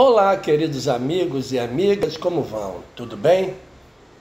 Olá, queridos amigos e amigas, como vão? Tudo bem?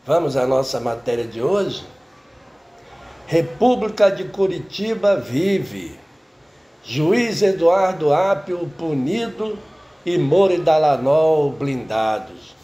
Vamos à nossa matéria de hoje? República de Curitiba vive. Juiz Eduardo Apio punido e Mori Dalanol blindados.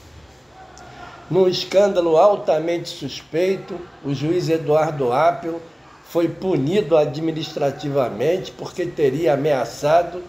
Num escândalo altamente suspeito, o juiz Eduardo Apio foi punido administrativamente porque teria ameaçado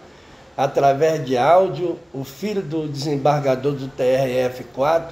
através de áudio, o filho do desembargador do TRF-4,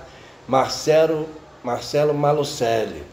Marcelo, Marcelo Malucelli.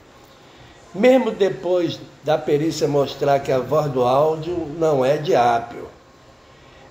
Mesmo depois da perícia mostrar que a voz do áudio não é de Apio.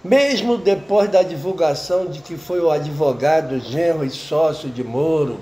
Mesmo depois da divulgação de que foi o advogado, genro e sócio de Moro,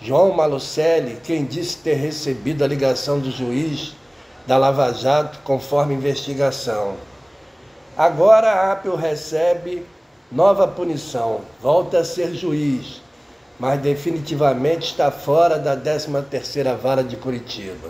João Malucelli, quem disse ter recebido a ligação do juiz da Lava Jato conforme investigação. Agora a Apple recebe nova punição, volta a ser juiz, mas definitivamente está fora da 13ª Vara de Curitiba.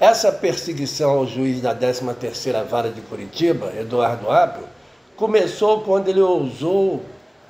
Essa perseguição ao juiz da 13ª Vara de Curitiba, Eduardo Apple, começou quando ele ousou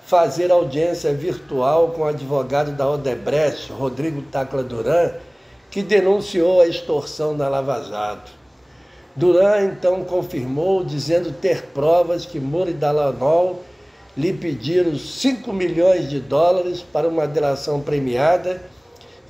fazer audiência virtual com o advogado da Odebrecht, Rodrigo Tacla Duran, que denunciou a extorsão da Lava Jato. Duran então confirmou, dizendo ter provas que Moro e Dalanol lhe pediram 5 milhões de dólares para uma delação premiada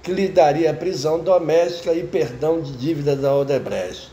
que lhe daria prisão doméstica e perdão de dívida da Odebrecht.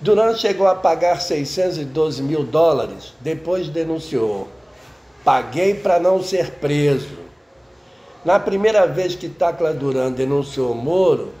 Duran chegou a pagar 612 mil dólares, depois denunciou: Paguei para não ser preso. Na primeira vez que Tacla Duran denunciou Moro,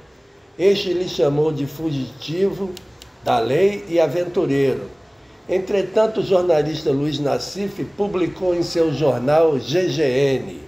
este lhe chamou de fugitivo da lei e aventureiro. Entretanto, o jornalista Luiz Nassif publicou em seu jornal GGN: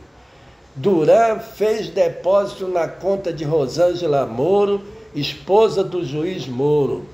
Duran fez depósito na conta de Rosângela Moro, esposa do juiz Moro.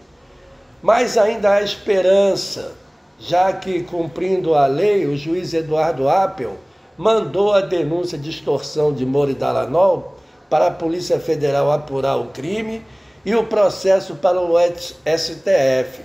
Mas ainda há esperança, já que, cumprindo a lei, o juiz Eduardo Appel mandou a denúncia de extorsão de Moro e Dalanol para a Polícia Federal apurar o crime e o processo para o STF,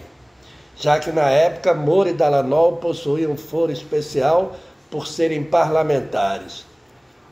já que na época Moro e Dalanol possuíam foro especial por serem parlamentares.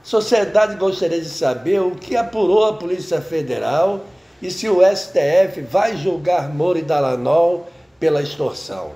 Sociedade gostaria de saber o que apurou a Polícia Federal e se o STF vai julgar Moro e Dalanol pela extorsão.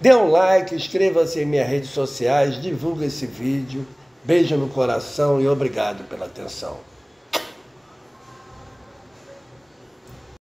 Dê um like, inscreva-se em minhas redes sociais, divulgue esse vídeo. Beijo no coração e obrigado pela atenção.